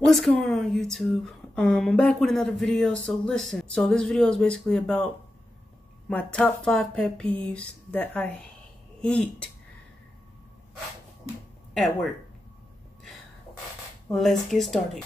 What's going on YouTube? Um, I'm back with another video, so listen. So this video is basically about my top five pet peeves that I hate at work. Let's get started.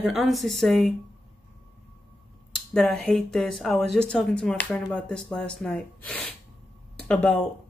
Can honestly say that I hate this. I was just talking to my friend about this last night about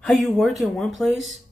how you work in one place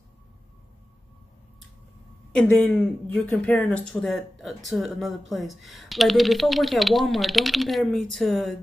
and then you're comparing us to that uh, to another place. Like, baby, if I work at Walmart, don't compare me to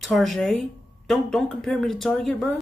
Target. Don't don't compare me to Target, bro.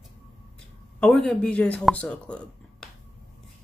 I work at BJ's Wholesale Club,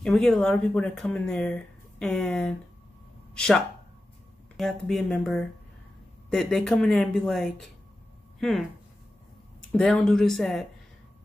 and we get a lot of people that come in there and shop. You have to be a member. That they, they come in there and be like, hmm, they don't do this at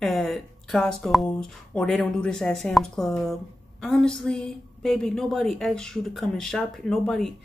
at Costco's or they don't do this at Sam's Club. Honestly, baby, nobody asked you to come and shop. Nobody,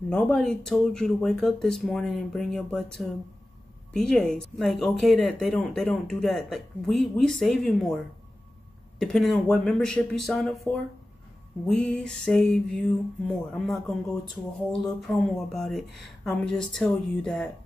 nobody told you to wake up this morning and bring your butt to BJ's. Like, okay, that they don't they don't do that. Like, we we save you more, depending on what membership you sign up for. We save you more. I'm not gonna go to a whole little promo about it. I'm just tell you that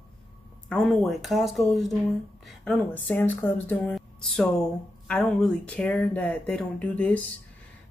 I don't know what Costco is doing. I don't know what Sam's Club is doing. So I don't really care that they don't do this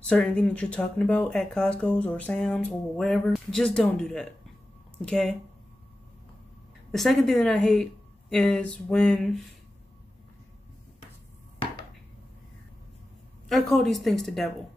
certain thing that you're talking about at Costco's or Sam's or wherever. Just don't do that. Okay? The second thing that I hate is when I call these things the devil.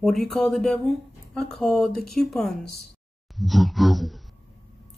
What do you call the devil? I call the coupons. The devil.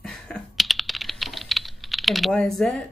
And why is that?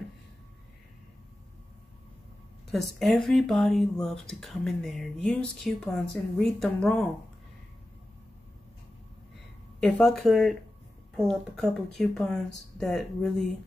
Because everybody loves to come in there, use coupons, and read them wrong. If I could pull up a couple coupons that really.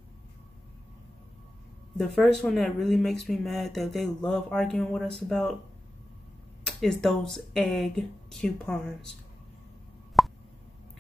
The first one that really makes me mad that they love arguing with us about is those egg coupons.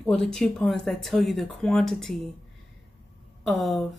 Or the coupons that tell you the quantity of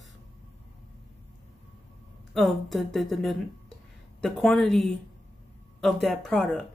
of the the, the, the the quantity of that product.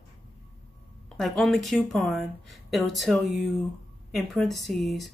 Like on the coupon, it'll tell you in parentheses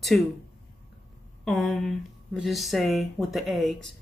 two. Um, let's just say with the eggs.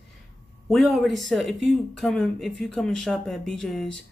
We already sell if you come in if you come and shop at BJ's,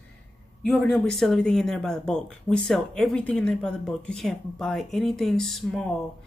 you already know we sell everything in there by the bulk. We sell everything in there by the bulk. You can't buy anything small.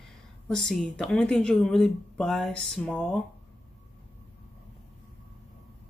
Let's see. The only things you can really buy small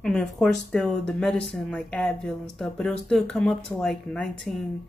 I mean, of course, still the medicine like Advil and stuff, but it'll still come up to like 19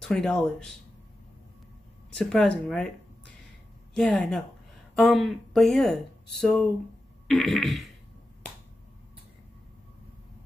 $20. Surprising, right? Yeah, I know. Um, but yeah, so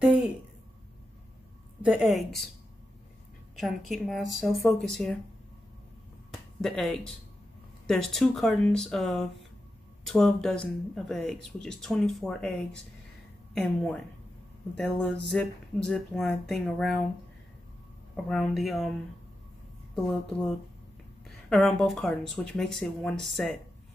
they the eggs. Trying to keep myself focused here. The eggs. There's two cartons of 12 dozen of eggs, which is 24 eggs and one with that little zip zip line thing around around the um the little the little around both cartons, which makes it one set.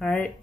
All right.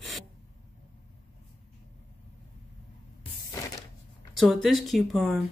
So with this coupon,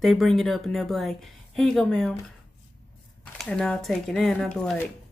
they bring it up and they'll be like, "Here you go, ma'am," and I'll take it in. I'll be like,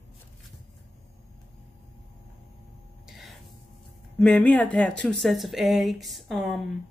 ma'am, we have to have two sets of eggs um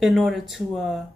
in order to uh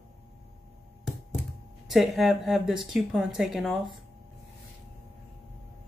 have have this coupon taken off.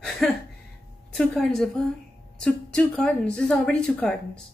two cartons of huh? Two two cartons. It's already two cartons.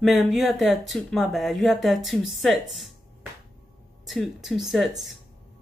Ma'am, you have to have two. My bad. You have to have two sets. Two two sets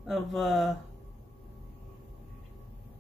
of uh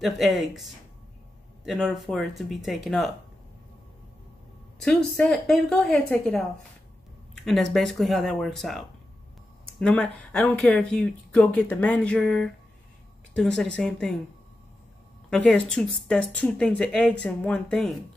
of eggs in order for it to be taken up. Two set, baby. Go ahead, take it off. And that's basically how that works out. No matter, I don't care if you go get the manager. They're gonna say the same thing. Okay, that's two. That's two things of eggs and one thing.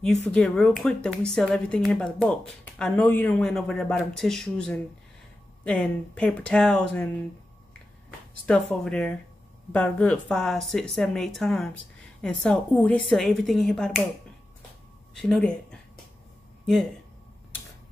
You forget real quick that we sell everything here by the bulk. I know you didn't went over there by them tissues and and paper towels and stuff over there about a good five, six, seven, eight times. And so, ooh, they sell everything in here by the boat. She know that. Yeah.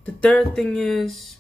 The third thing is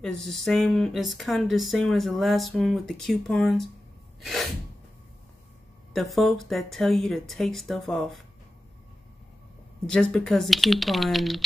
is the same it's kind of the same as the last one with the coupons. The folks that tell you to take stuff off just because the coupon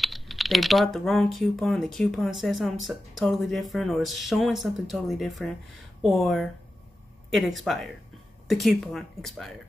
they brought the wrong coupon, the coupon says something totally different or it's showing something totally different or it expired. The coupon expired.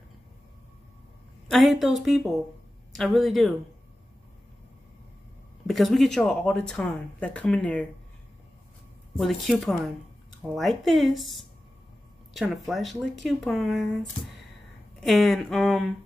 I hate those people. I really do. Because we get y'all all the time that come in there with a coupon like this. Trying to flash little coupons. And um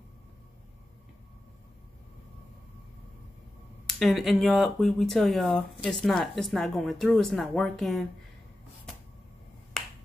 and and y'all we, we tell y'all it's not it's not going through, it's not working.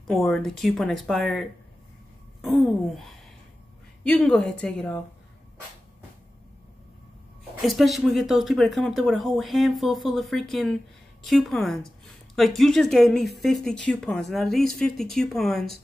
Or the coupon expired. Ooh. You can go ahead and take it off. Especially when you get those people that come up there with a whole handful full of freaking coupons. Like you just gave me 50 coupons. And out of these 50 coupons,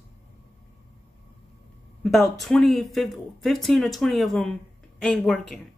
about 20, 15 or 20 of them ain't working.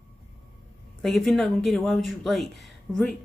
Like if you're not gonna get it, why would you like read?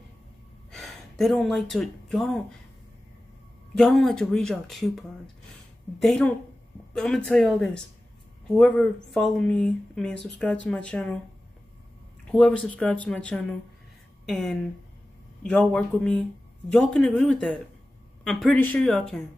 They don't like to. Y'all don't. Y'all don't like to read y'all coupons. They don't. I'm gonna tell y'all this. Whoever follow me, I mean subscribe to my channel. Whoever subscribes to my channel, and y'all work with me, y'all can agree with that. I'm pretty sure y'all can.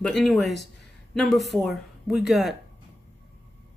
But anyways, number four, we got.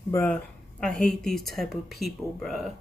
Bruh. I hate these type of people, bruh.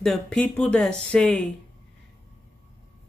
The people that say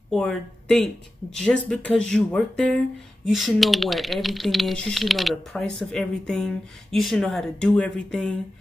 or think just because you work there, you should know where everything is. You should know the price of everything. You should know how to do everything.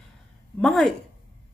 My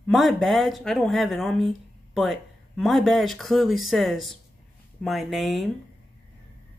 my badge, I don't have it on me, but my badge clearly says my name,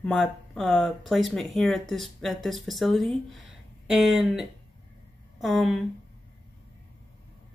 my uh, placement here at this at this facility, and um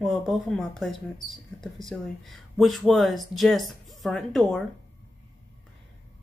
well, both of my placements at the facility, which was just front door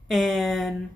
and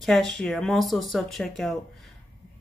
cashier. I'm also self checkout,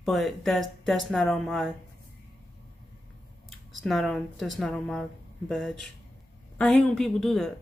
but that's that's not on my. It's not on. That's not on my badge. I hate when people do that.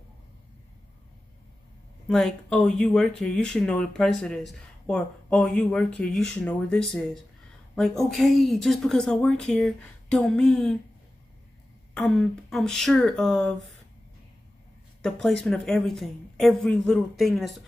Like, oh, you work here, you should know the price it is, or oh, you work here, you should know where this is. Like, okay, just because I work here, don't mean I'm I'm sure of the placement of everything, every little thing. That's,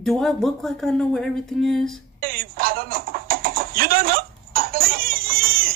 do I look like I know where everything is? I don't know. You don't know?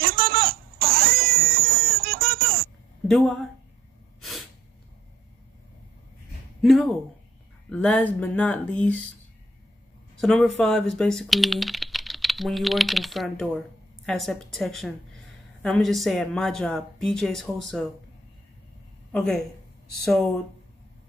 You don't know? You don't know? Do I? No. Last but not least, so number five is basically when you work in front door, asset protection. I'm gonna just say at my job, BJ's Wholesale. Okay, so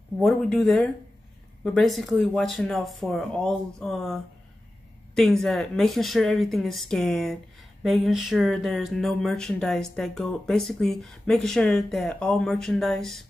what do we do there? We're basically watching out for all uh, things that making sure everything is scanned, making sure there's no merchandise that go basically making sure that all merchandise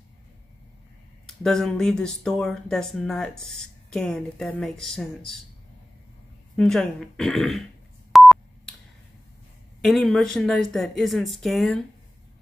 doesn't leave the store that's not scanned if that makes sense. I'm trying. Any merchandise that isn't scanned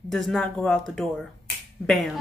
does not go out the door. Bam.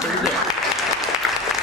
There we go.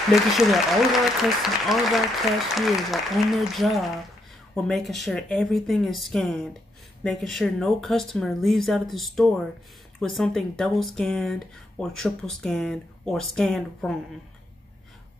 Making sure that all of our customers, all of our cashiers are on their job with making sure everything is scanned. Making sure no customer leaves out of the store with something double scanned or triple scanned or scanned wrong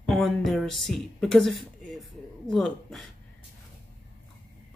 on their receipt. Because if, if look,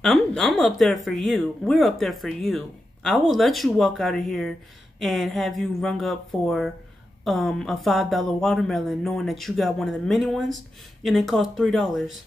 I'm I'm up there for you. We're up there for you. I will let you walk out of here and have you rung up for um, a five dollar watermelon, knowing that you got one of the mini ones, and it cost three dollars.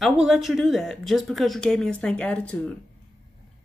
I will let you do that just because you gave me a stank attitude,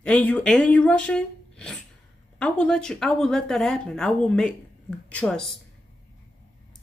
and you and you rushing. I will let you. I will let that happen. I will make trust.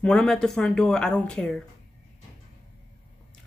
When I'm at the front door, I don't care.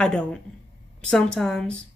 I don't. Sometimes,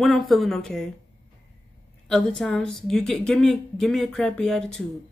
when I'm feeling okay. Other times, you get give me a, give me a crappy attitude.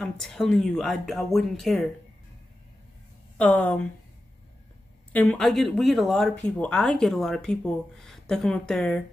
I'm telling you, I, I wouldn't care. Um, and I get we get a lot of people. I get a lot of people that come up there,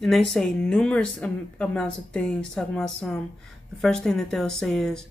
and they say numerous um, amounts of things. Talking about some, the first thing that they'll say is,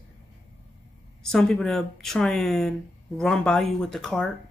some people they'll try and run by you with the cart,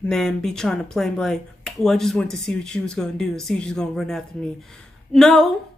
and then be trying to play and be like, "Well, I just wanted to see what she was gonna do, see if she's gonna run after me." No,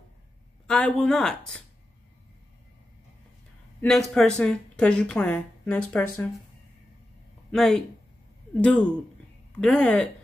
I will not. Next person, cause you playing. Next person. Like, dude, that.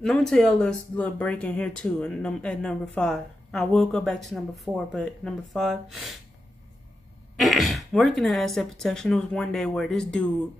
Let me tell y'all this little break in here too. And at number five, I will go back to number four, but number five, working at asset protection. Was one day where this dude,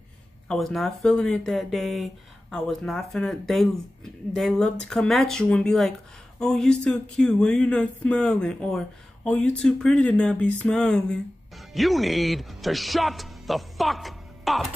I was not feeling it that day. I was not finna. They they love to come at you and be like, "Oh, you so cute. Why you not smiling?" Or, "Oh, you too pretty to not be smiling." You need to shut the fuck up.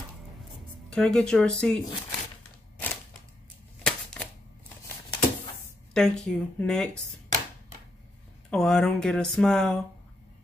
Can I get your receipt? Thank you. Next. Oh, I don't get a smile.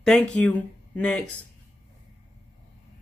Thank you. Next.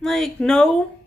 Like, no.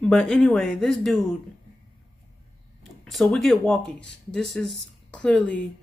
But anyway, this dude. So we get walkies. This is clearly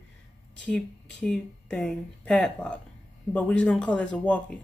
keep keep thing padlock but we're just gonna call this a walkie.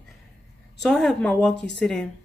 So I have my walkie sitting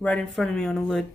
right in front of me on the little,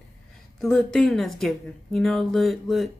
the little thing that's given, you know, little, little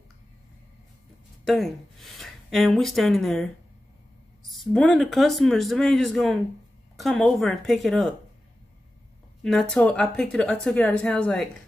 thing, and we standing there. One of the customers, the man just gonna come over and pick it up, and I told, I picked it up, I took it out of his hand, I was like.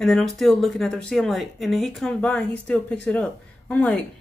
And then I'm still looking at the receipt. I'm like, and then he comes by and he still picks it up. I'm like,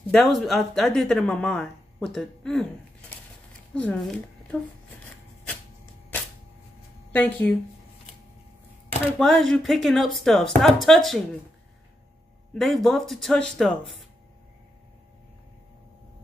That was I, I did that in my mind with the. Mm, thank you. Like, why is you picking up stuff? Stop touching. They love to touch stuff.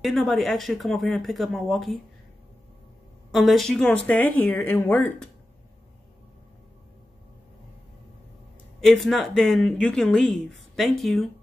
Didn't nobody actually come over here and pick up my walkie? Unless you're gonna stand here and work. If not, then you can leave. Thank you.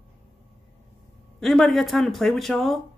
Anybody got time to play with y'all?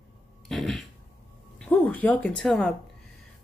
Whew, y'all can tell how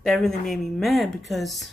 that really made me mad because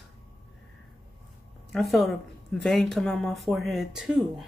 I felt a vein come out my forehead too.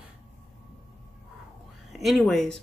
Anyways,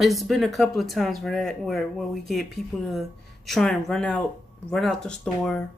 it's been a couple of times where that where where we get people to try and run out run out the store.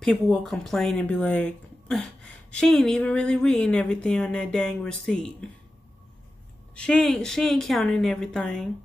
People will complain and be like, "She ain't even really reading everything on that dang receipt." She ain't she ain't counting everything.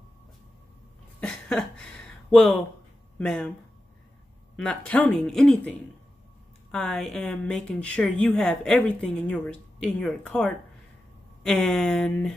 well, ma'am, not counting anything. I am making sure you have everything in your in your cart and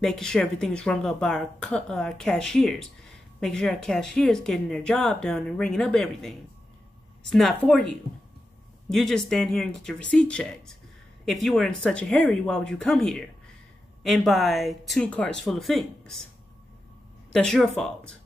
making sure everything is rung up by our, uh, cashiers. Making sure our cashiers getting their job done and ringing up everything. It's not for you. You just stand here and get your receipt checked. If you were in such a hurry, why would you come here? and buy two carts full of things. That's your fault.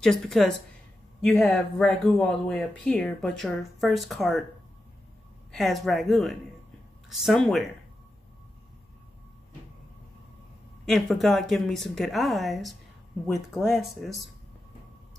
Just because you have ragu all the way up here, but your first cart has ragu in it. Somewhere. And for God giving me some good eyes with glasses,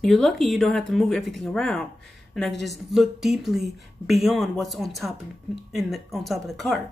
you're lucky you don't have to move everything around. And I can just look deeply beyond what's on top of, in the on top of the cart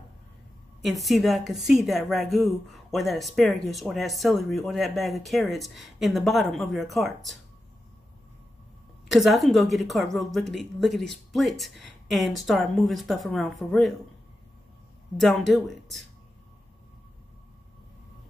and see that I can see that ragu or that asparagus or that celery or that bag of carrots in the bottom of your cart. Because I can go get a cart real lickety, lickety split and start moving stuff around for real. Don't do it.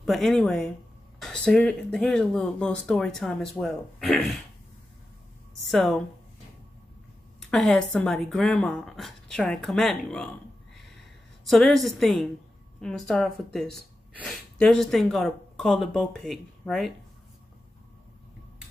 But anyway, so here, here's a little little story time as well. so I had somebody grandma try and come at me wrong. So there's this thing I'm gonna start off with this. There's this thing called a, called a BOPIC, right?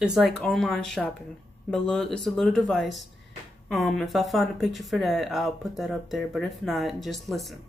It's like online shopping. But little, it's a little device. Um, if I find a picture for that, I'll put that up there. But if not, just listen.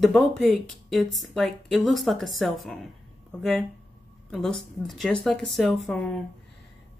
The BOPIC, it's like it looks like a cell phone. Okay, it looks just like a cell phone,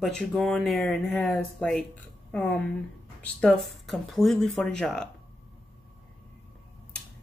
but you go in there and has like um stuff completely for the job.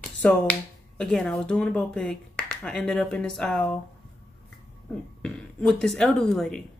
So again, I was doing a pick. I ended up in this aisle with this elderly lady.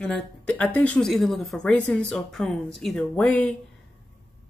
And I, th- I think she was either looking for raisins or prunes. Either way,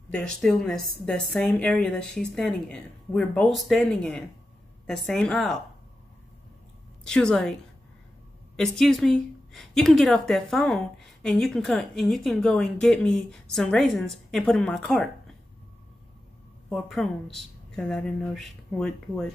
they're still in this that same area that she's standing in. We're both standing in that same aisle. She was like, "Excuse me, you can get off that phone and you can come and you can go and get me some raisins and put in my cart or prunes because I didn't know what what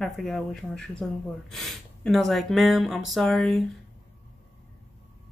I forgot which one she was looking for." And I was like, "Ma'am, I'm sorry."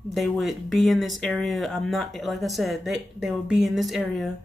They would be in this area. I'm not like I said, they they would be in this area.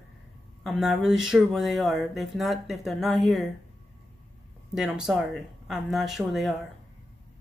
I'm not really sure where they are. If not if they're not here, then I'm sorry. I'm not sure they are.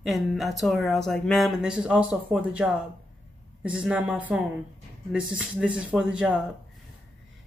And I told her I was like, "Ma'am, and this is also for the job. This is not my phone. This is this is for the job."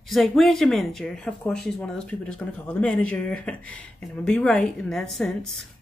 She's like, "Where's your manager?" Of course, she's one of those people that's gonna call the manager, and I'm gonna be right in that sense.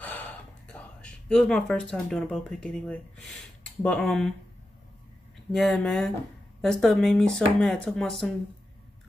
Oh my gosh, it was my first time doing a BOPIC anyway. But um, yeah, man, that stuff made me so mad. Talking about some,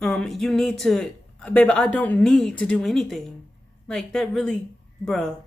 um, you need to, baby. I don't need to do anything. Like that really, bruh.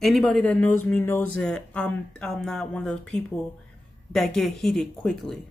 Anybody that knows me knows that I'm I'm not one of those people that get heated quickly.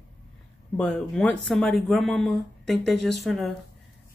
But once somebody grandmama think they're just finna,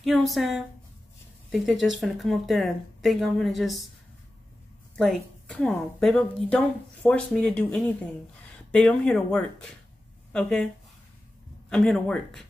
you know what I'm saying? Think they're just finna come up there and think I'm gonna just like, come on, baby, you don't force me to do anything. Baby, I'm here to work. Okay? I'm here to work.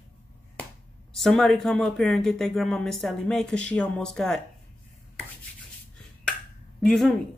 Somebody come up here and get that grandma Miss Sally Mae because she almost got. You feel me?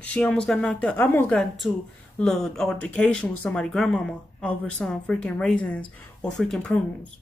She almost got knocked out. I almost got into a little altercation with somebody grandmama over some freaking raisins or freaking prunes.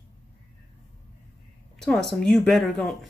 Talking some you better go.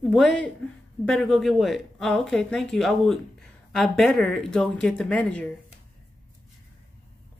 What? Better go get what? Oh, okay. Thank you. I would. I better go get the manager.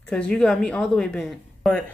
Because you got me all the way bent. But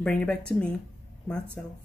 bring it back to me, myself.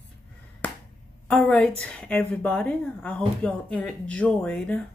All right, everybody. I hope y'all enjoyed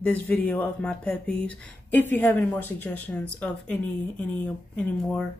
this video of my pet peeves. If you have any more suggestions of any any any more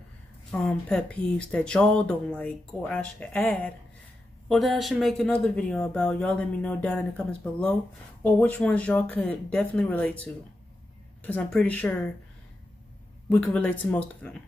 um pet peeves that y'all don't like or I should add or that I should make another video about, y'all let me know down in the comments below or which ones y'all could definitely relate to. Cuz I'm pretty sure we can relate to most of them.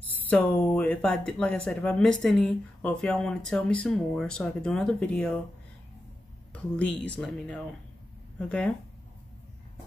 So if I did, like I said, if I missed any, or if y'all want to tell me some more, so I could do another video, please let me know. Okay?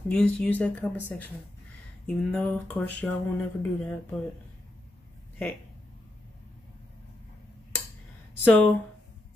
Use use that comment section. Even though, of course, y'all won't ever do that, but hey. So,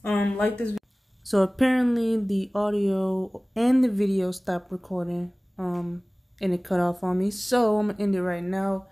um, like this. So apparently, the audio and the video stopped recording. Um and it cut off on me. So I'm gonna end it right now.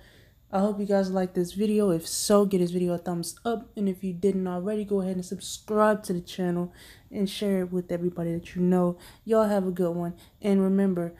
I hope you guys like this video. If so, give this video a thumbs up. And if you didn't already, go ahead and subscribe to the channel and share it with everybody that you know. Y'all have a good one. And remember,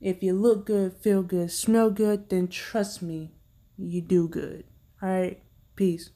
if you look good, feel good, smell good, then trust me, you do good. Alright, peace.